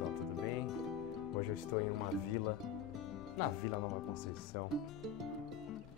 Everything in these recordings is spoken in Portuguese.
Pessoal, tudo bem? Hoje eu estou em uma vila, na Vila Nova Conceição.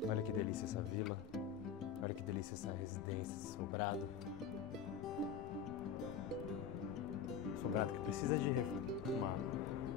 Olha que delícia essa vila, olha que delícia essa residência, esse sobrado. Sobrado que precisa de uma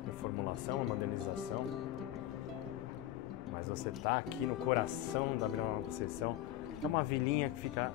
reformulação, uma modernização. Mas você está aqui no coração da Vila Nova Conceição. É uma vilinha que fica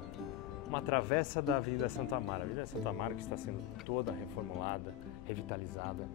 uma travessa da Avenida Santa Amara. A Avenida Santa Amara que está sendo toda reformulada, revitalizada,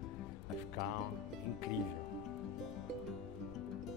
vai ficar incrível.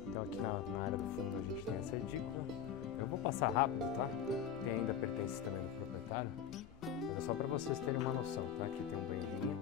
Então aqui na, na, área do fundo a gente tem essa edícula. Eu vou passar rápido, tá? Tem ainda pertences também do proprietário, mas é só para vocês terem uma noção, tá? Aqui tem um banheirinho.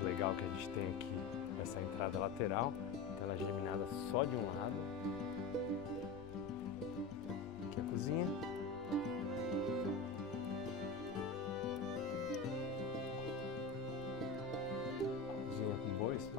O legal que a gente tem aqui essa entrada lateral, tela geminada só de um lado,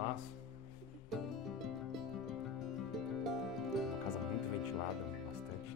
Uma casa muito ventilada, bastante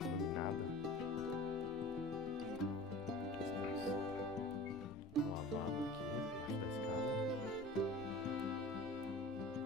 iluminada. Um lavabo aqui embaixo da escada.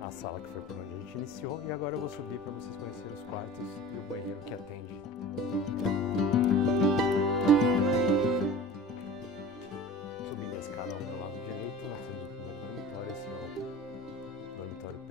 A sala que foi por onde a gente iniciou e agora eu vou subir para vocês conhecerem os quartos e o banheiro que atende.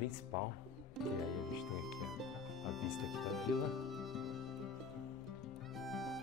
Principal, e aí a gente tem aqui a, a vista aqui da vila.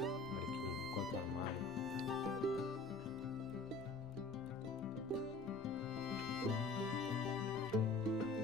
Olha que lindo, quanto armário.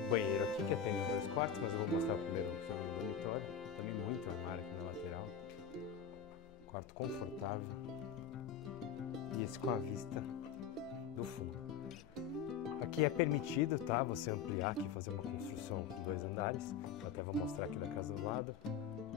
banheiro aqui que atende os dois quartos, mas eu vou mostrar primeiro o segundo dormitório. Também muito armário aqui na lateral. Quarto confortável. E esse com a vista do fundo. Aqui é permitido, tá? Você ampliar aqui, fazer uma construção com dois andares. Eu até vou mostrar aqui da casa do lado,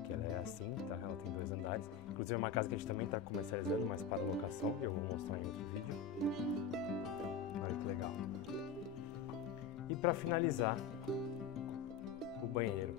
que ela é assim, tá? Ela tem dois andares. Inclusive é uma casa que a gente também está comercializando, mas para locação, eu vou mostrar em outro vídeo. Olha que legal. E para finalizar, o banheiro,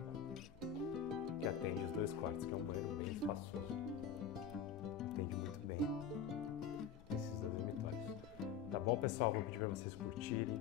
que atende os dois quartos, que é um banheiro bem espaçoso. Bom, pessoal? Vou pedir para vocês curtirem,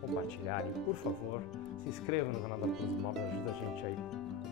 compartilharem, por favor. Se inscrevam no canal da Plus Móvel, ajuda a gente aí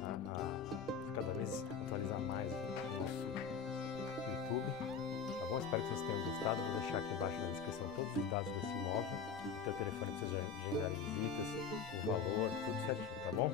a, a cada vez atualizar mais o nosso YouTube tá bom? Espero que vocês tenham gostado. Vou deixar aqui embaixo na descrição todos os dados desse imóvel, o teu telefone para vocês agendarem visitas, o valor, tudo certinho, tá bom?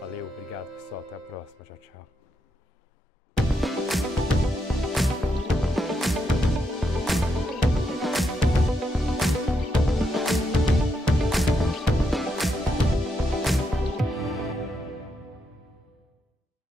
Valeu, obrigado pessoal, até a próxima, tchau, tchau.